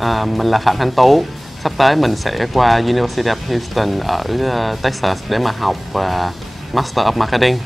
À, mình là Phạm Thanh Tú. Sắp tới mình sẽ qua University of Houston ở ờ, Texas để mà học uh, Master of Marketing.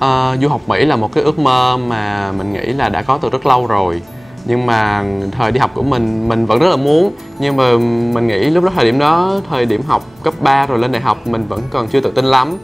À, du học Mỹ là một cái ước mơ mà mình nghĩ là đã có từ rất lâu rồi nhưng mà thời đi học của mình mình vẫn rất là muốn nhưng mà mình nghĩ lúc đó thời điểm đó thời điểm học cấp 3 rồi lên đại học mình vẫn còn chưa tự tin lắm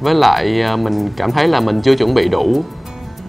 với lại à, mình cảm thấy là mình chưa chuẩn bị đủ.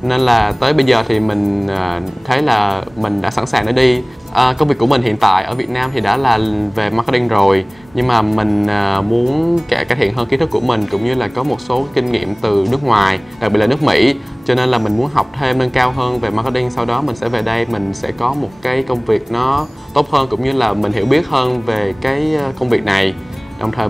Nên là tới bây giờ thì mình à, thấy là mình đã sẵn sàng để đi. À, công việc của mình hiện tại ở Việt Nam thì đã là về marketing rồi. Nhưng mà mình à, muốn muốn cải thiện hơn kiến thức của mình cũng như là có một số kinh nghiệm từ nước ngoài đặc biệt là nước Mỹ. Cho nên là mình muốn học thêm nâng cao hơn về marketing. Sau đó mình sẽ về đây mình sẽ có một cái công việc nó tốt hơn cũng như là mình hiểu biết hơn về cái công việc này. Đồng thời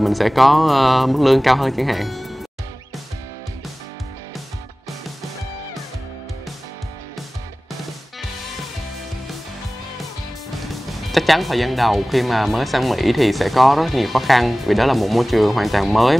mình sẽ có mức lương cao hơn chẳng hạn. Chắc chắn thời gian đầu khi mà mới sang Mỹ thì sẽ có rất nhiều khó khăn vì đó là một môi trường hoàn toàn mới.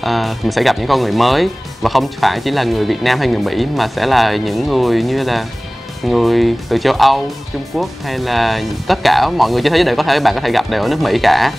À, mình sẽ gặp những con người mới và không phải chỉ là người Việt Nam hay người Mỹ mà sẽ là những người như là người từ châu Âu, Trung Quốc hay là tất cả mọi người trên thế giới đều có thể bạn có thể gặp đều ở nước Mỹ cả.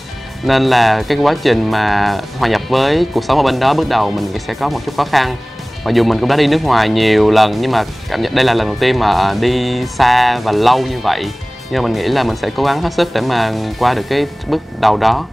Nên là cái quá trình mà hòa nhập với cuộc sống ở bên đó bước đầu mình nghĩ sẽ có một chút khó khăn. Mặc dù mình cũng đã đi nước ngoài nhiều lần nhưng mà cảm nhận đây là lần đầu tiên mà đi xa và lâu như vậy nhưng mà mình nghĩ là mình sẽ cố gắng hết sức để mà qua được cái bước đầu đó.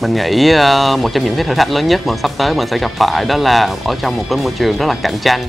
Mình nghĩ uh, một trong những cái thử thách lớn nhất mà sắp tới mình sẽ gặp phải đó là ở trong một cái môi trường rất là cạnh tranh.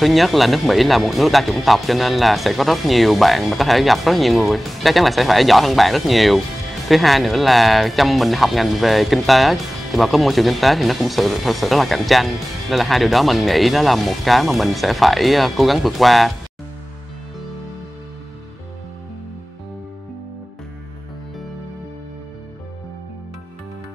Thứ nhất là nước mỹ là một nước đa chủng tộc cho nên là sẽ có rất nhiều bạn mà có thể gặp rất nhiều người. Chắc chắn là sẽ phải giỏi hơn bạn rất nhiều. Thứ hai nữa là trong mình học ngành về kinh tế thì vào cái môi trường kinh tế thì nó cũng sự thật sự rất là cạnh tranh. Nên là hai điều đó mình nghĩ đó là một cái mà mình sẽ phải ờ, cố gắng vượt qua.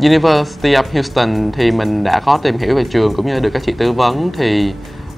University of Houston thì mình đã có tìm hiểu về trường cũng như được các chị tư vấn. Thì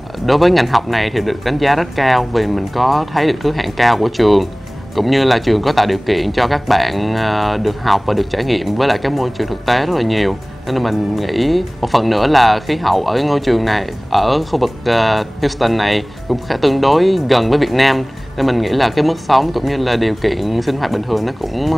ờ, đối với ngành học này thì được đánh giá rất cao vì mình có thấy được thứ hạng cao của trường, cũng như là trường có tạo điều kiện cho các bạn ờ, được học và được trải nghiệm với lại cái môi trường thực tế rất là nhiều. Nên là mình nghĩ một phần nữa là khí hậu ở ngôi trường này, ở khu vực ờ, Houston này cũng khá tương đối gần với Việt Nam. Nên mình nghĩ là cái mức sống cũng như là điều kiện sinh hoạt bình thường nó cũng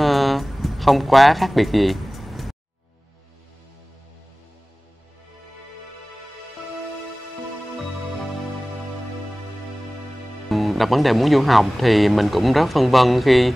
không quá khác biệt gì. Đặt vấn đề muốn du học thì mình cũng rất phân vân khi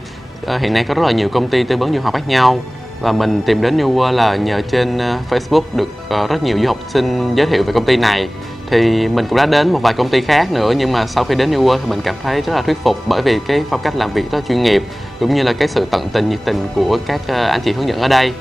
ờ, hiện nay có rất là nhiều công ty tư vấn du học khác nhau và mình tìm đến New World là nhờ trên ờ, Facebook được ờ, rất nhiều du học sinh giới thiệu về công ty này. Thì mình cũng đã đến một vài công ty khác nữa nhưng mà sau khi đến New World thì mình cảm thấy rất là thuyết phục bởi vì cái phong cách làm việc rất là chuyên nghiệp cũng như là cái sự tận tình nhiệt tình của các anh chị hướng dẫn ở đây.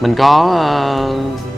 Mình có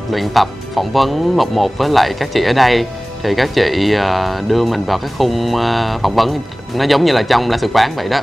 uh, luyện tập phỏng vấn một một với lại các chị ở đây thì các chị à, đưa mình vào cái khung à, phỏng vấn. Nó giống như là trong lãnh sự quán vậy đó.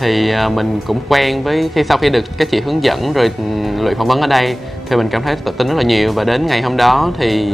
Thì à, mình cũng quen với khi sau khi được các chị hướng dẫn rồi ừ, luyện phỏng vấn ở đây, thì mình cảm thấy tự tin rất là nhiều. Và đến ngày hôm đó thì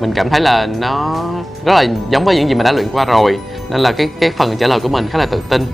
mình cảm thấy là nó rất là giống với những gì mình đã luyện qua rồi. Nên là cái cái phần trả lời của mình khá là tự tin.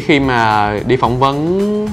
Khi mà đi phỏng vấn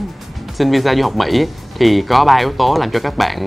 xin visa du học Mỹ thì có ba yếu tố làm cho các bạn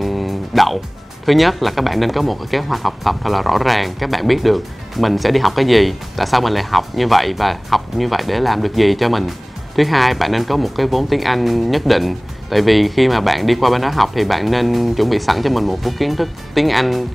đậu. Thứ nhất là các bạn nên có một cái kế hoạch học tập thật là rõ ràng, các bạn biết được mình sẽ đi học cái gì, tại sao mình lại học như vậy và học như vậy để làm được gì cho mình. Thứ hai, bạn nên có một cái vốn tiếng Anh nhất định, tại vì khi mà bạn đi qua bên đó học thì bạn nên chuẩn bị sẵn cho mình một vốn kiến thức tiếng Anh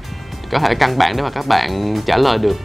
có thể căn bản để mà các bạn trả lời được.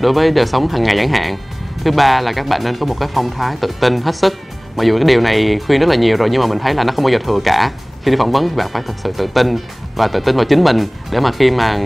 Đối với đời sống hàng ngày chẳng hạn thứ ba là các bạn nên có một cái phong thái tự tin hết sức. Mặc dù cái điều này khuyên rất là nhiều rồi nhưng mà mình thấy là nó không bao giờ thừa cả. Khi đi phỏng vấn thì bạn phải thật sự tự tin và tự tin vào chính mình. Để mà khi mà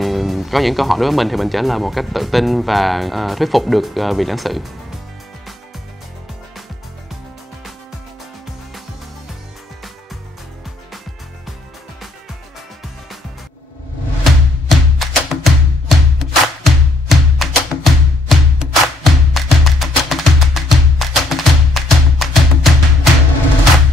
có những câu hỏi đối với mình thì mình trả lời một cách tự tin và uh, thuyết phục được uh, vị lãnh sự.